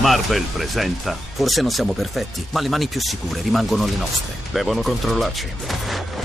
Marvel presenta Forse non siamo perfetti, ma le mani più sicure rimangono le nostre. Devono controllarci.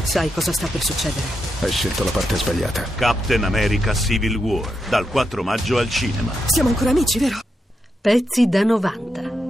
Sai cosa sta per succedere? Hai scelto la parte sbagliata. Captain America Civil War dal 4 maggio al cinema. Siamo ancora amici, vero? Pezzi da 90.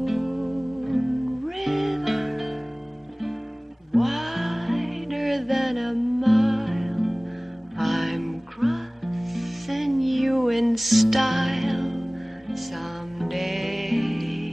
wider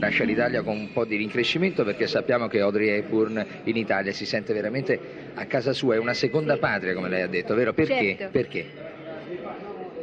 lascia l'Italia con un po' di rincrescimento perché sappiamo che Audrey Hepburn in Italia si sente veramente a casa sua, è una seconda patria come lei ha detto, vero? Perché? Certo. Perché?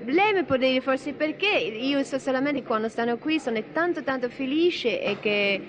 Lei mi può dire forse perché io so solamente quando stanno qui sono tanto tanto felice e che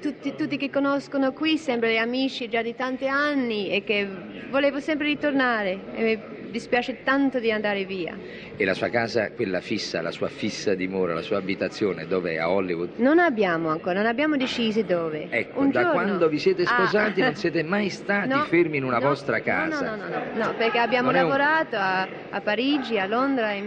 tutti, tutti che conoscono qui sembrano amici già di tanti anni e che volevo sempre ritornare dispiace tanto di andare via. E la sua casa, quella fissa, la sua fissa dimora, la sua abitazione, dov'è? A Hollywood? Non abbiamo ancora, non abbiamo deciso dove. Ecco, Un da giorno- quando vi siete Ah. sposati non siete mai stati No, fermi in una no, vostra casa. No, no, no, no, no, perché abbiamo Non è un- lavorato a, a Parigi, a Londra, in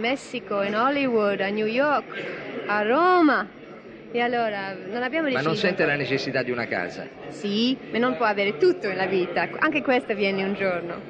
Messico, in Hollywood, a New York, a Roma. E allora non abbiamo Ma deciso. non sente la necessità di una casa? Sì, ma non può avere tutto nella vita, anche questo viene un giorno.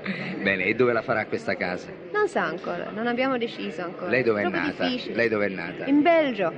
Bene, e dove la farà questa casa? Non sa ancora, non abbiamo deciso ancora. Lei dove è nata? difficile. Lei dove è nata? In Belgio,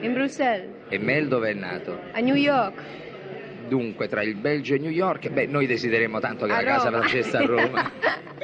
in Bruxelles, E Mel dove è nato? a New York. Dunque, tra il Belgio e New York, beh, noi desideriamo tanto che a la casa Roma. facesse a Roma.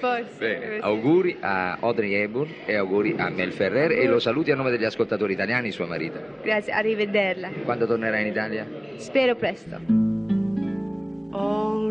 Forse. Bene, auguri a Audrey Hepburn e auguri a Mel Ferrer e lo saluti a nome degli ascoltatori italiani, sua marito. Grazie, arrivederla. Quando tornerà in Italia? Spero presto.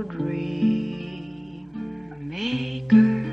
Dream maker,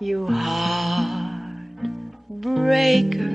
you heartbreaker,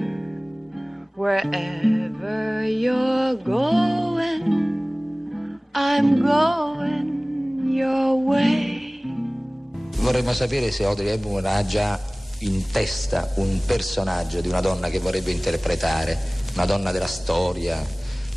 wherever you're going, I'm going Vorremmo sapere se Audrey Hepburn ha già in testa un personaggio di una donna che vorrebbe interpretare, una donna della storia,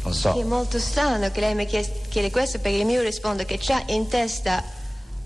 non È so. molto strano che lei mi chiede questo perché io rispondo che c'ha in testa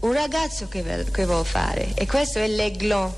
un ragazzo che, che vuol fare e questo è l'Aiglon.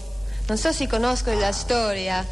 Non so se conoscono la storia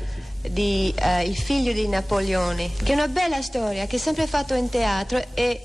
di eh, Il figlio di Napoleone, che è una bella storia che è sempre fatto in teatro e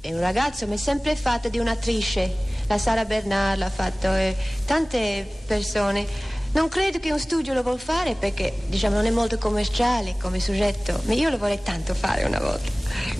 è un ragazzo ma è sempre fatta di un'attrice. La Sara Bernard l'ha fatto e tante persone. Non credo che un studio lo vuol fare perché diciamo non è molto commerciale come soggetto, ma io lo vorrei tanto fare una volta.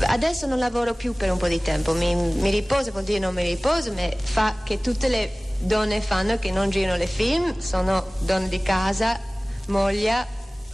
Adesso non lavoro più per un po' di tempo, mi, mi riposo, vuol dire non mi riposo, ma fa che tutte le donne fanno che non girano le film, sono donne di casa, moglie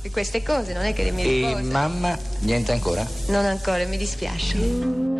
e queste cose, non è che mi E riposo. mamma, niente ancora? Non ancora, mi dispiace.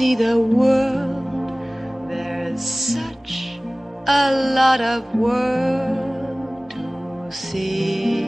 See the world. There's such a lot of world to see.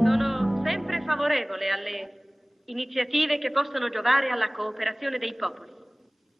Sono sempre favorevole alle iniziative che possono giovare alla cooperazione dei popoli.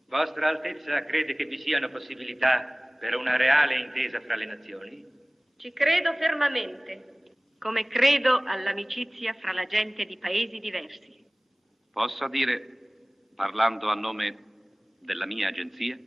Vostra Altezza crede che vi siano possibilità per una reale intesa fra le nazioni? Ci credo fermamente, come credo all'amicizia fra la gente di paesi diversi. Posso dire, parlando a nome della mia agenzia,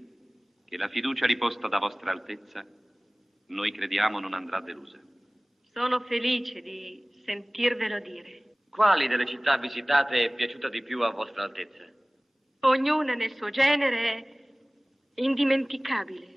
che la fiducia riposta da Vostra Altezza noi crediamo non andrà delusa. Sono felice di sentirvelo dire. Quali delle città visitate è piaciuta di più a Vostra Altezza? Ognuna nel suo genere è indimenticabile.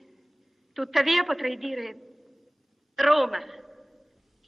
Tuttavia potrei dire Roma.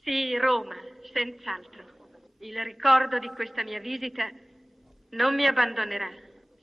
Sì, Roma, senz'altro. Il ricordo di questa mia visita non mi abbandonerà,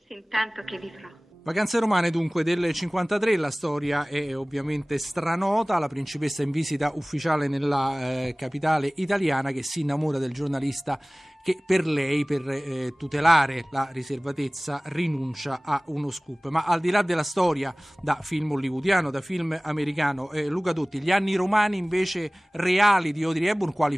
sin tanto che vivrò. Vacanze romane dunque del 53, la storia è ovviamente stranota, la principessa in visita ufficiale nella eh, capitale italiana che si innamora del giornalista che per lei, per eh, tutelare la riservatezza, rinuncia a uno scoop. Ma al di là della storia da film hollywoodiano, da film americano, eh, Luca Dotti, gli anni romani invece reali di Audrey Hepburn quali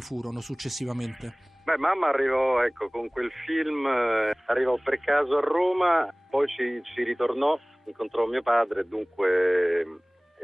furono successivamente? Beh, mamma arrivò ecco, con quel film, eh, arrivò per caso a Roma, poi ci, ci ritornò, incontrò mio padre dunque eh,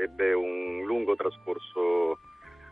ebbe un lungo trascorso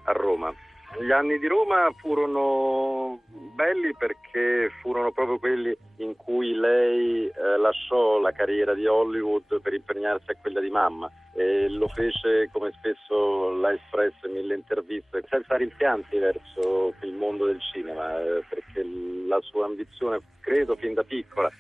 a Roma. Gli anni di Roma furono belli perché furono proprio quelli in cui lei eh, lasciò la carriera di Hollywood per impegnarsi a quella di mamma e lo fece come spesso l'ha espresso in mille interviste senza rimpianti verso il mondo del cinema eh, perché la sua ambizione credo fin da piccola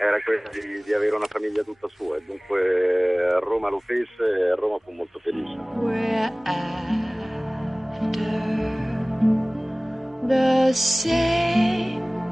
era quella di, di, avere una famiglia tutta sua e dunque a Roma lo fece e a Roma fu molto felice.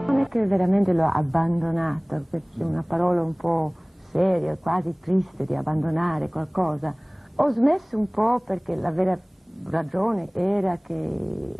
Non è che veramente l'ho abbandonato, è una parola un po' seria, quasi triste di abbandonare qualcosa. Ho smesso un po' perché la vera ragione era che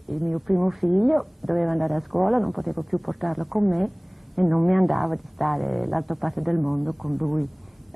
il mio primo figlio doveva andare a scuola, non potevo più portarlo con me e non mi andava di stare l'altra parte del mondo con lui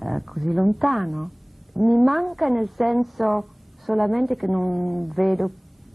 eh, così lontano. Mi manca nel senso solamente che non vedo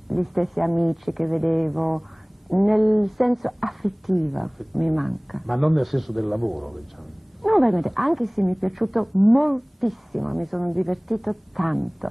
gli stessi amici che vedevo, nel senso affettivo mi manca. Ma non nel senso del lavoro, diciamo. No, veramente, anche se mi è piaciuto moltissimo, mi sono divertito tanto,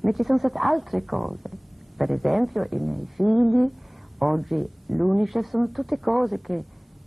ma ci sono state altre cose. Per esempio, i miei figli, oggi l'Unicef, sono tutte cose che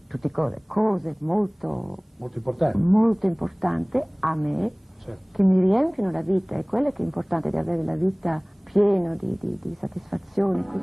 tutte cose, cose molto, molto importanti molto importanti a me, certo. che mi riempiono la vita, è quello che è importante di avere la vita piena di, di, di soddisfazione. Così.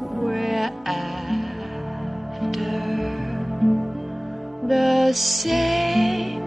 The same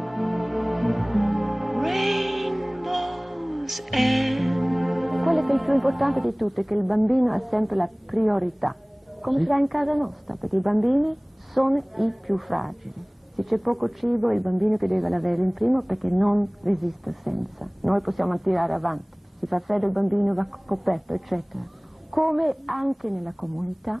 rainbows and... Quello che è più importante di tutto è che il bambino ha sempre la priorità, come sì. sarà in casa nostra, perché i bambini sono i più fragili. Se c'è poco cibo è il bambino che deve avere in primo perché non resiste senza. Noi possiamo tirare avanti. Si fa freddo il bambino va coperto, eccetera. Come anche nella comunità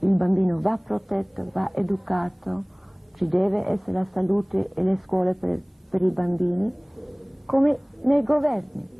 il bambino va protetto, va educato, ci deve essere la salute e le scuole per, per i bambini, come nei governi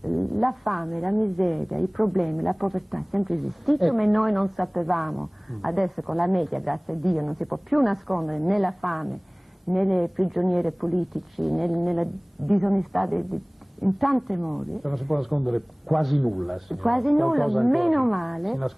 la fame, la miseria, i problemi, la povertà è sempre esistito, eh. ma noi non sapevamo. Mm. Adesso con la media, grazie a Dio, non si può più nascondere né la fame, né le prigioniere politici, né nella disonestà di, di, in tante modi. Non si può nascondere quasi nulla. Signora. Quasi nulla, meno male. Ma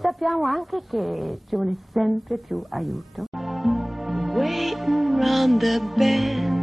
sappiamo anche che ci vuole sempre più aiuto. Waiting round the bend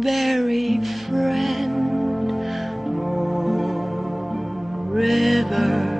very friend, Moon River